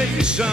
invitation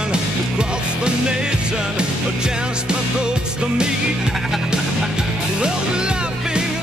across the nation, a chance for folks to meet.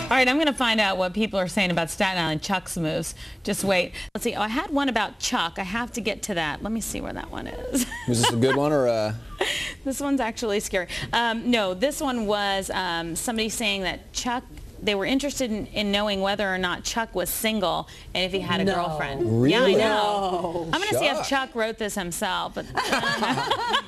All right, I'm going to find out what people are saying about Staten Island Chuck's moves. Just wait. Let's see. Oh, I had one about Chuck. I have to get to that. Let me see where that one is. Was this a good one or a? this one's actually scary. Um, no, this one was um, somebody saying that Chuck, they were interested in, in knowing whether or not Chuck was single and if he had a No. girlfriend. Yeah, I know. I'm going to see if Chuck. Chuck wrote this himself. But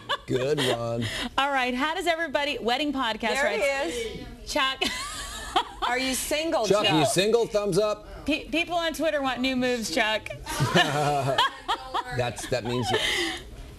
Good one. all right, how does everybody? Wedding podcast, There right? he is. Chuck. Are you single, Chuck, Chuck? you single? Thumbs up. Pe- people on Twitter want new moves, Chuck. That's that means yes.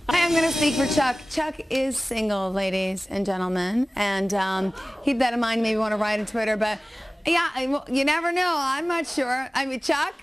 I'm going to speak for Chuck. Chuck is single, ladies and gentlemen, and um, keep that in mind. Maybe want to write on Twitter, but yeah, you never know. I'm not sure. I mean, Chuck,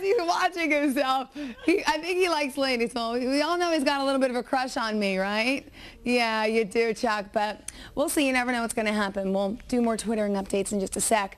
as he's watching himself, he, I think he likes ladies. Well, we all know he's got a little bit of a crush on me, right? Yeah, you do, Chuck. But we'll see. You never know what's going to happen. We'll do more Twittering updates in just a sec.